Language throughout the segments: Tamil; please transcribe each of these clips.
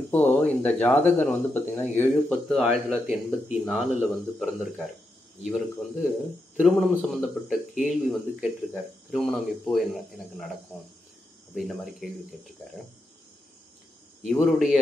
இப்போது இந்த ஜாதகர் வந்து பார்த்திங்கன்னா ஏழு பத்து ஆயிரத்தி தொள்ளாயிரத்தி எண்பத்தி நாலில் வந்து பிறந்திருக்காரு. இவருக்கு வந்து திருமணம் சம்மந்தப்பட்ட கேள்வி வந்து கேட்டிருக்காரு. திருமணம் எப்போது என்ன எனக்கு நடக்கும் அப்படின்ற மாதிரி கேள்வி கேட்டிருக்காரு. இவருடைய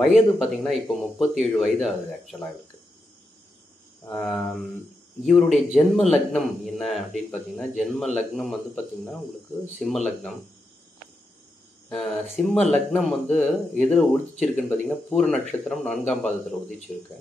வயது பார்த்திங்கன்னா இப்போ முப்பத்தி ஏழு வயது ஆகுது ஆக்சுவலாக இவருக்கு. இவருடைய ஜென்ம லக்னம் என்ன அப்படின்னு பார்த்தீங்கன்னா ஜென்ம லக்னம் வந்து பார்த்தீங்கன்னா உங்களுக்கு சிம்ம லக்னம் சிம்ம லக்னம் வந்து எதில் உதிச்சிருக்குன்னு பார்த்தீங்கன்னா பூர நட்சத்திரம் நான்காம் பாதத்தில் உதிச்சிருக்கு.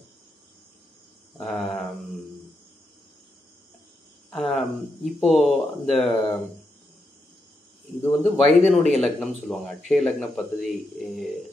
இப்போது அந்த இது வந்து வயதினுடைய லக்னம் சொல்லுவாங்க. அக்ஷய லக்ன பദ്ധதி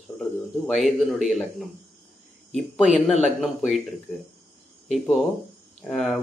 சொல்கிறது வந்து வயதினுடைய லக்னம். இப்போ என்ன லக்னம் போயிட்டுருக்கு? இப்போது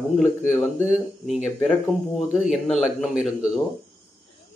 உங்களுக்கு வந்து நீங்கள் பிறக்கும்போது என்ன லக்னம் இருந்ததோ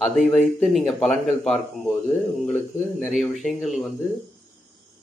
அதை வைத்து நீங்கள் பலன்கள் பார்க்கும்போது உங்களுக்கு நிறைய விஷயங்கள் வந்து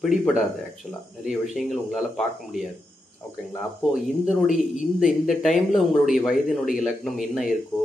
பிடிபடாது ஆக்சுவலாக நிறைய விஷயங்கள் உங்களால் பார்க்க முடியாது. ஓகேங்களா? அப்போது இந்தனுடைய இந்த இந்த டைமில் உங்களுடைய வயதினுடைய லக்னம் என்ன இருக்கோ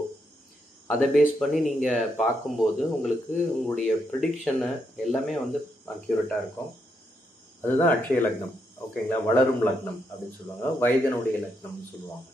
அதை பேஸ் பண்ணி நீங்கள் பார்க்கும்போது உங்களுக்கு உங்களுடைய ப்ரிடிக்ஷனு எல்லாமே வந்து அக்யூரேட்டாக இருக்கும். அதுதான் அக்ஷய லக்னம். ஓகேங்களா? வளரும் லக்னம் அப்படின்னு சொல்லுவாங்க. வயதினுடைய லக்னம்னு சொல்லுவாங்க.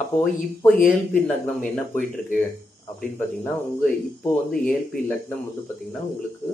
அப்போது இப்போ ஏல்பின் லக்னம் என்ன போயிட்டுருக்கு அப்படின்னு பார்த்தீங்கன்னா உங்கள் இப்போ வந்து ஏஎல்பி லக்னம் வந்து பார்த்தீங்கன்னா உங்களுக்கு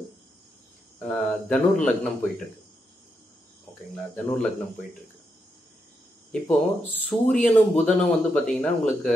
தனுர் லக்னம் போயிட்டுருக்கு. ஓகேங்களா? தனுர் லக்னம் போயிட்டுருக்கு. இப்போது சூரியனும் புதனும் வந்து பார்த்தீங்கன்னா உங்களுக்கு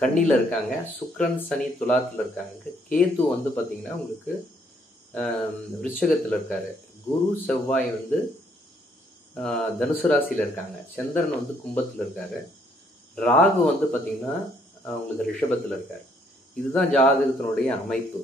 கண்ணியில் இருக்காங்க. சுக்ரன் சனி துலாத்தில் இருக்காங்க. கேது வந்து பார்த்தீங்கன்னா உங்களுக்கு விருச்சகத்தில் இருக்காரு. குரு செவ்வாய் வந்து தனுசு ராசியில் இருக்காங்க. சந்திரன் வந்து கும்பத்தில் இருக்காரு. ராகு வந்து பார்த்திங்கன்னா உங்களுக்கு ரிஷபத்தில் இருக்கார். இதுதான் ஜாதகத்தினுடைய அமைப்பு.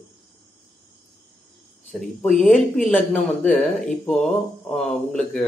சரி இப்போ ஏல்பி லக்னம் வந்து இப்போது உங்களுக்கு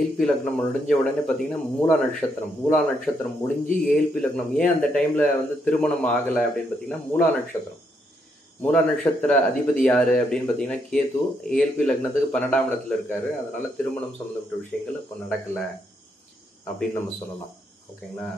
ஏல்பி லக்னம் முடிஞ்ச உடனே பார்த்தீங்கன்னா மூலா நட்சத்திரம் மூலா நட்சத்திரம் முடிஞ்சு ஏல்பி லக்னம். ஏன் அந்த டைமில் வந்து திருமணம் ஆகலை அப்படின்னு பார்த்தீங்கன்னா மூலா நட்சத்திரம். மூலா நட்சத்திர அதிபதி யார் அப்படின்னு பார்த்தீங்கன்னா கேது. ஏல்பி லக்னத்துக்கு பன்னெண்டாம் இடத்துல இருக்கார். அதனால் திருமணம் சம்மந்தப்பட்ட விஷயங்கள் இப்போ நடக்கலை அப்படின்னு நம்ம சொல்லலாம். ஓகேங்களா?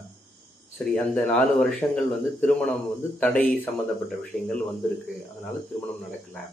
சரி அந்த நாலு வருஷங்கள் வந்து திருமணம் வந்து தடை சம்மந்தப்பட்ட விஷயங்கள் வந்திருக்கு. அதனால் திருமணம் நடக்கலை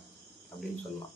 அப்படின்னு சொல்லலாம்.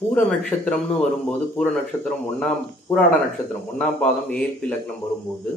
பூர நட்சத்திரம்னு வரும்போது பூர நட்சத்திரம் ஒன்றாம் பூராட நட்சத்திரம் ஒன்றாம் பாதம் ஏஎல்பி லக்னம் வரும்போது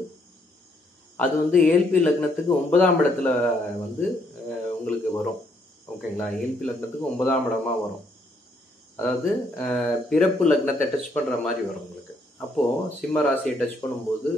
அது வந்து ஏஎல்பி லக்னத்துக்கு ஒன்பதாம் இடத்துல வந்து உங்களுக்கு வரும். ஓகேங்களா ஏஎல்பி லக்னத்துக்கு ஒன்பதாம் இடமாக வரும். அதாவது பிறப்பு லக்னத்தை டச் பண்ணுற மாதிரி வரும் உங்களுக்கு. அப்போது சிம்ம ராசியை டச் பண்ணும்போது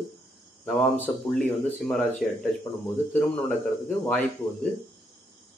நவாம்ச புள்ளி வந்து சிம்மராசியை அட்டாச் பண்ணும்போது திருமணம் நடக்கிறதுக்கு வாய்ப்பு வந்து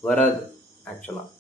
வராது ஆக்சுவலாக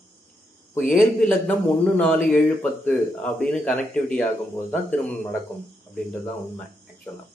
இப்போ ஏல்பி லக்னம் ஒன்று நாலு ஏழு பத்து அப்படின்னு கனெக்டிவிட்டி ஆகும்போது தான் திருமணம் நடக்கும் அப்படின்றது தான் உண்மை ஆக்சுவலாக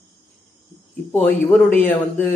இப்போ இவருடைய வந்து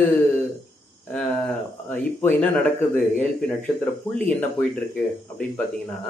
இப்போ என்ன நடக்குது? ஏல்பி நட்சத்திர புள்ளி என்ன போயிட்டுருக்கு அப்படின்னு பார்த்தீங்கன்னா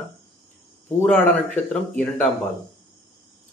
பூராட நட்சத்திரம் இரண்டாம் பாதம்.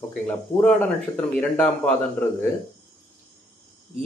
ஓகேங்களா? பூராட நட்சத்திரம் இரண்டாம் பாதன்றது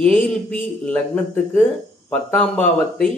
ஏல்பி லக்னத்துக்கு பத்தாம் பாவத்தை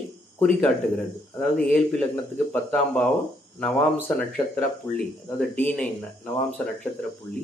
குறிக்காட்டுகிறது அதாவது ஏல்பி லக்னத்துக்கு பத்தாம் பாவம் நவாம்ச நட்சத்திர புள்ளி அதாவது டி நைன் நவாம்ச நட்சத்திர புள்ளி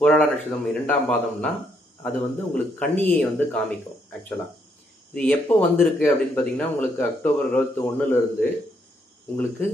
புராண நட்சத்திரம் இரண்டாம் பாதம்னா அது வந்து உங்களுக்கு கன்னியை வந்து காமிக்கும் ஆக்சுவலாக இது எப்போ வந்திருக்கு அப்படின்னு பார்த்தீங்கன்னா உங்களுக்கு அக்டோபர் இருபத்தி ஒன்றுலேருந்து உங்களுக்கு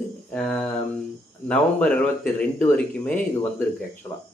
நவம்பர் இருபத்தி ரெண்டு வரைக்குமே இது வந்திருக்கு ஆக்சுவலாக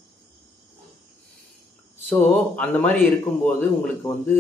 ஸோ அந்த மாதிரி இருக்கும்போது உங்களுக்கு வந்து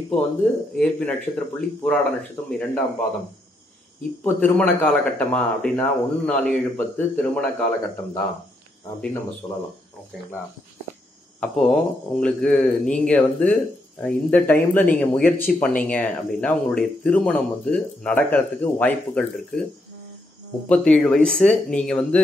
இப்போ வந்து ஏற்பி நட்சத்திர புள்ளி பூராட நட்சத்திரம் இரண்டாம் பாதம். இப்போ திருமண காலகட்டமா அப்படின்னா ஒன்று நாலு ஏழு பத்து திருமண காலகட்டம் தான் அப்படின்னு நம்ம சொல்லலாம். ஓகேங்களா? அப்போது உங்களுக்கு நீங்கள் வந்து இந்த டைமில் நீங்கள் முயற்சி பண்ணீங்க அப்படின்னா உங்களுடைய திருமணம் வந்து நடக்கிறதுக்கு வாய்ப்புகள் இருக்குது முப்பத்தேழு வயசு நீங்கள் வந்து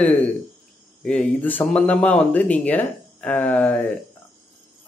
இது சம்பந்தமாக வந்து நீங்கள்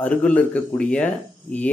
அருகில் இருக்கக்கூடிய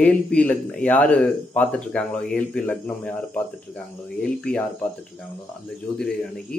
ஏல்பி லக்னம் யார் பார்த்துட்ருக்காங்களோ ஏல்பி லக்னம் யார் பார்த்துட்ருக்காங்களோ ஏல்பி யார் பார்த்துட்ருக்காங்களோ அந்த ஜோதிட அன்னைக்கு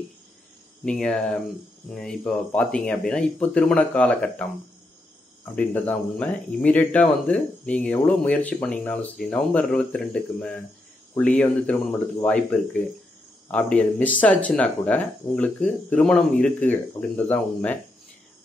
நீங்கள் இப்போ பார்த்தீங்க அப்படின்னா இப்போ திருமண காலகட்டம் அப்படின்றது தான் உண்மை. இமீடியட்டாக வந்து நீங்கள் எவ்வளோ முயற்சி பண்ணீங்கனாலும் சரி நவம்பர் இருபத்தி ரெண்டுக்கு மே குள்ளேயே வந்து திருமணம் பண்ணுறதுக்கு வாய்ப்பு இருக்குது அப்படி அது மிஸ் ஆச்சுன்னா கூட உங்களுக்கு திருமணம் இருக்குது அப்படின்றது தான் உண்மை.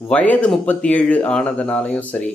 வயது முப்பத்தி ஏழு ஆனதுனாலையும் சரி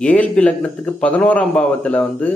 ஏஎல்பி லக்னத்துக்கு பதினோராம் பாவத்தில் வந்து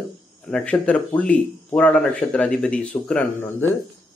நட்சத்திர புள்ளி பூராட நட்சத்திர அதிபதி சுக்கரன் வந்து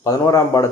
பதினோராம் பாட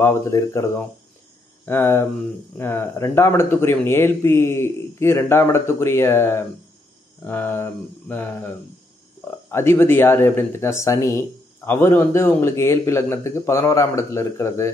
பாவத்தில் இருக்கிறதும் ரெண்டாம் இடத்துக்குரிய ஏஎல்பிக்கு ரெண்டாம் இடத்துக்குரிய அதிபதி யார் அப்படின்னு பார்த்தீங்கன்னா சனி. அவர் வந்து உங்களுக்கு ஏல்பி லக்னத்துக்கு பதினோராம் இடத்துல இருக்கிறது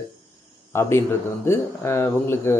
அப்படின்றது வந்து உங்களுக்கு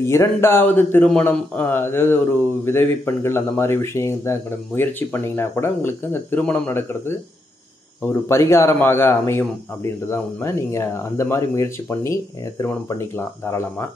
இரண்டாவது திருமணம் அதாவது ஒரு விதவி பெண்கள் அந்த மாதிரி விஷயங்கள் கூட முயற்சி பண்ணிங்கன்னா கூட உங்களுக்கு அந்த திருமணம் நடக்கிறது ஒரு பரிகாரமாக அமையும் அப்படின்றது தான் உண்மை. நீங்கள் அந்த மாதிரி முயற்சி பண்ணி திருமணம் பண்ணிக்கலாம் தாராளமாக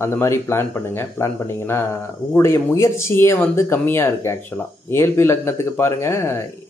அந்த மாதிரி பிளான் பண்ணுங்கள் பிளான் பண்ணிங்கன்னா உங்களுடைய முயற்சியே வந்து கம்மியாக இருக்குது ஆக்சுவலாக ஏல்பி லக்னத்துக்கு பாருங்கள்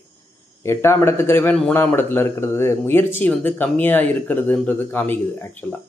எட்டாம் இடத்துக்குறவன் மூணாம் இடத்துல இருக்கிறது. முயற்சி வந்து கம்மியாக இருக்கிறதுன்றது காமிக்குது ஆக்சுவலாக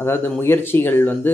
அதாவது முயற்சிகள் வந்து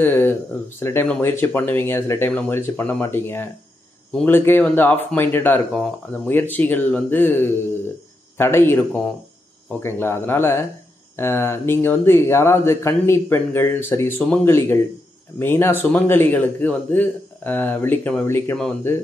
சில டைமில் முயற்சி பண்ணுவீங்க சில டைமில் முயற்சி பண்ண மாட்டீங்க. உங்களுக்கே வந்து ஆஃப் மைண்டடாக இருக்கும். அந்த முயற்சிகள் வந்து தடை இருக்கும். ஓகேங்களா அதனால் நீங்கள் வந்து யாராவது கன்னி பெண்கள் சரி சுமங்கலிகள் மெயினாக சுமங்கலிகளுக்கு வந்து வெள்ளிக்கிழமை வெள்ளிக்கிழமை வந்து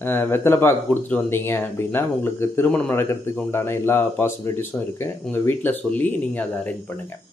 வெத்தலை வெத்தலைப்பாக்கு கொடுத்துட்டு வந்தீங்க அப்படின்னா உங்களுக்கு திருமணம் நடக்கிறதுக்கு உண்டான எல்லா பாசிபிலிட்டிஸும் இருக்குது உங்கள் வீட்டில் சொல்லி நீங்கள் அதை அரேஞ்ச் பண்ணுங்கள்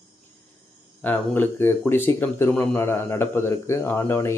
உங்களுக்கு கூடிய சீக்கிரம் திருமணம் நட நடப்பதற்கு ஆண்டவனை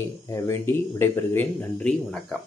வேண்டி விடைபெறுகிறேன். நன்றி வணக்கம்.